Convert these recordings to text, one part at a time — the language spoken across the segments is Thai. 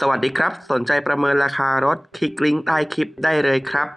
สวัสดีครับ สนใจประเมินราคารถคลิกลิงก์ใต้คลิปได้เลยครับ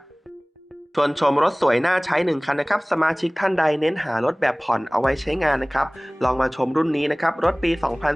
ชวนชมรถสวยน่าใช้1คันนะครับ สมาชิกท่านใดเน้นหารถแบบผ่อนเอาไว้ใช้งานนะครับ ลองมาชมรุ่นนี้นะครับ รถปี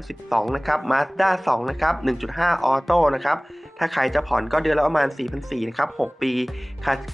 2012 นะครับ Mazda 2 นะครับ 1.5 ออโต้นะครับ ถ้าใครจะผ่อนก็เดือนละประมาณ 4,400 นะครับ 6 ปี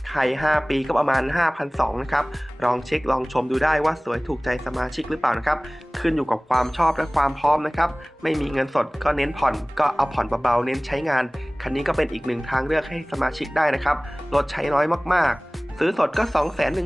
ใคร 5 ปีก็ประมาณ 5,200 นะครับ ลองเช็คลองชมดูได้ว่าสวยถูกใจสมาชิกหรือเปล่านะครับ ขึ้นอยู่กับความชอบและความพร้อมนะครับ ไม่มีเงินสดก็เน้นผ่อน ก็เอาผ่อนเบาๆเน้นใช้งาน คันนี้ก็เป็นอีกหนึ่งทางเลือกให้สมาชิกได้นะครับ รถใช้น้อยมากๆ ซื้อสดก็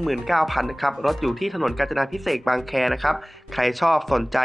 219,000นะครับ รถอยู่ที่ถนนกาญจนาพิเศษบางแคนะครับ ใครชอบสนใจ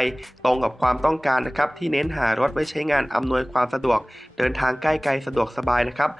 ตรงกับความต้องการนะครับ ที่เน้นหารถไว้ใช้งานอำนวยความสะดวก เดินทางใกล้ไกลสะดวกสบายนะครับ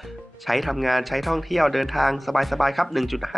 ใช้ทำงานใช้ท่องเที่ยวเดินทางสบายๆครับ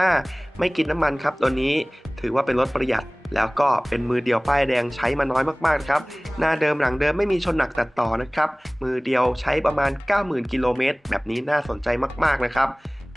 1.5 ไม่กินน้ำมันครับ ตัวนี้ถือว่าเป็นรถประหยัด แล้วก็เป็นมือเดียวป้ายแดงใช้มาน้อยมากๆครับ หน้าเดิมหลังเดิมไม่มีชนหนักตัดต่อนะครับ มือเดียวใช้ประมาณ 90,000 กิโลเมตร แบบนี้น่าสนใจมากๆนะครับ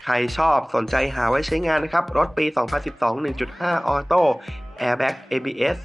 ใครชอบสนใจหาไว้ใช้งานนะครับ รถปี 2012 1.5 ออโต้ Airbag ABS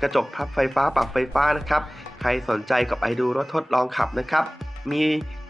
กระจกพับไฟฟ้าปรับไฟฟ้านะครับ ใครสนใจก็ไปดูรถทดลองขับนะครับ มี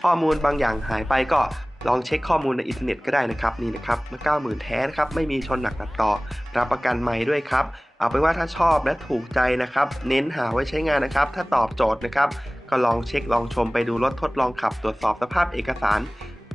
ข้อมูลบางอย่างหายไปก็ ลองเช็คข้อมูลในอินเทอร์เน็ตก็ได้นะครับนี่นะครับมา 90,000 แท้นะครับไม่มีชนหนักตัดต่อ รับประกันใหม่ด้วยครับ เอาเป็นว่าถ้าชอบและถูกใจนะครับ เน้นหาไว้ใช้งานนะครับ ถ้าตอบโจทย์นะครับ ก็ลองเช็คลองชมไปดูรถทดลองขับ ตรวจสอบสภาพเอกสาร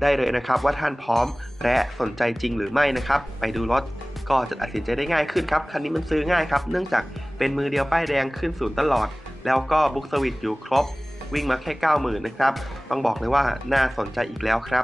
ได้เลยนะครับ ว่าท่านพร้อมและสนใจจริงหรือไม่นะครับ ไปดูรถก็จะตัดสินใจได้ง่ายขึ้นครับคันนี้มันซื้อง่ายครับ เนื่องจากเป็นมือเดียวป้ายแดงขึ้นศูนย์ตลอด แล้วก็บุ๊กสวิตอยู่ครบ วิ่งมาแค่ 90,000นะครับ ต้องบอกเลยว่าน่าสนใจอีกแล้วครับ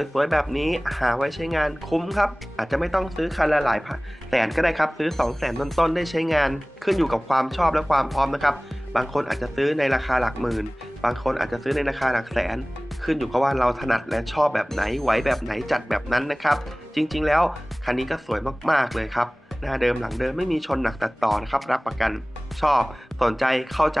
สวยๆ แบบนี้หาไว้ใช้งานคุ้มครับ อาจจะไม่ต้องซื้อคันละหลายพันแสนก็ได้ครับ ซื้อ 2 0 0แสนต้นๆ ได้ใช้งาน ขึ้นอยู่กับความชอบและความพร้อมนะครับ บางคนอาจจะซื้อในราคาหลักหมื่น บางคนอาจจะซื้อในราคาหลักแสน ขึ้นอยู่กับว่าเราถนัดและชอบแบบไหน ไหวแบบไหนจัดแบบนั้นนะครับ จริงๆ แล้วคันนี้ก็สวยมากๆ เลยครับหน้าเดิมหลังเดิมไม่มีชนหนักตัดต่อนะครับรับประกันชอบสนใจเข้าใจ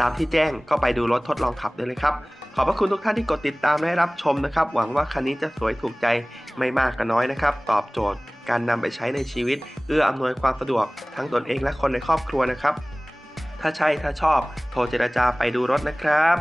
ตามที่แจ้งก็ไปดูรถทดลองขับได้เลยครับ ขอบพระคุณทุกท่านที่กดติดตามและรับชมนะครับ หวังว่าคันนี้จะสวยถูกใจไม่มากก็น้อยนะครับ ตอบโจทย์การนำไปใช้ในชีวิต เอื้ออำนวยความสะดวกทั้งตนเองและคนในครอบครัวนะครับ ถ้าใช่ถ้าชอบ โทรเจรจาไปดูรถนะครับ